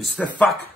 Mr. fuck.